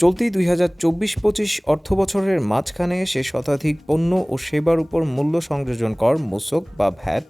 চলতি দুই হাজার চব্বিশ পঁচিশ অর্থ বছরের মাঝখানে এসে শতাধিক পণ্য ও সেবার উপর মূল্য সংযোজন কর, মোসক বা ভ্যাট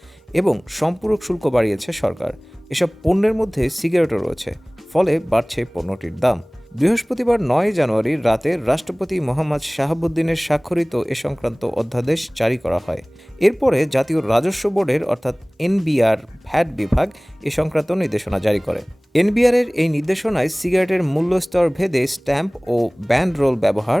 এবং সম্পূরক শুল্ক বাড়িয়েছে সরকার। এসব পণ্যের মধ্যে সিগারেটও রয়েছে, ফলে বাড়ছে পণ্যটির দাম। বৃহস্পতিবার নয় জানুয়ারি রাতে রাষ্ট্রপতি মোহাম্মদ শাহাবুদ্দিনের স্বাক্ষরিত এ সংক্রান্ত অধ্যাদেশ জারি করা হয়। এরপরে জাতীয় রাজস্ব বোর্ডের অর্থাৎ এনবিআর ভ্যাট বিভাগ এ সংক্রান্ত নির্দেশনা জারি করে। এনবিআরের এই নির্দেশনায় সিগারেটের মূল্যস্তর ভেদে স্ট্যাম্প ও ব্যান্ড রোল ব্যবহার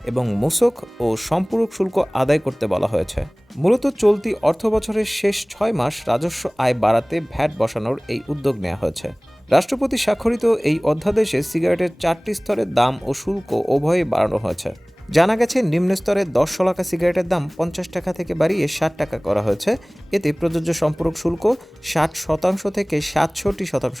এবং মোসক ও সম্পূরক শুল্ক আদায় করতে বলা হয়েছে। মূলত চলতি অর্থ বছরের শেষ ছয় মাস রাজস্ব আয় বাড়াতে ভ্যাট বসানোর এই উদ্যোগ নেওয়া হয়েছে। রাষ্ট্রপতি স্বাক্ষরিত এই অধ্যাদেশে সিগারেটের চারটি স্তরের দাম ও শুল্ক উভয়ই বাড়ানো হয়েছে। জানা গেছে, নিম্ন স্তরে দশ শলাকা সিগারেটের দাম পঞ্চাশ টাকা থেকে বাড়িয়ে ষাট টাকা করা হয়েছে। এতে প্রযোজ্য সম্পূরক শুল্ক ষাট শতাংশ থেকে সাতষট্টি শতাংশ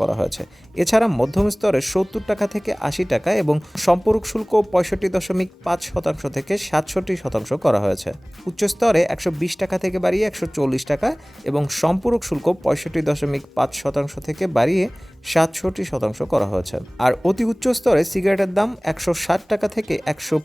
করা হয়েছে। এছাড়া মধ্যম স্তরে সত্তর টাকা থেকে আশি টাকা এবং সম্পূরক শুল্ক পঁয়ষট্টি দশমিক পাঁচ শতাংশ থেকে সাতষট্টি শতাংশ করা হয়েছে। উচ্চ স্তরে একশো বিশ টাকা থেকে বাড়িয়ে একশো চল্লিশ টাকা এবং সম্পূরক শুল্ক পঁয়ষট্টি দশমিক পাঁচ শতাংশ থেকে বাড়িয়ে সাতষট্টি শতাংশ করা হয়েছে। আর অতি উচ্চ স্তরে সিগারেটের দাম একশো ষাট টাকা থেকে একশো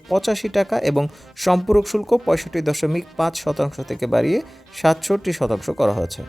পঁচাশি টাকা এবং সম্পূরক শুল্ক পঁয়ষট্টি দশমিক পাঁচ শতাংশ থেকে বাড়িয়ে সাতষট্টি শতাংশ করা হয়েছে।